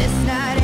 It's not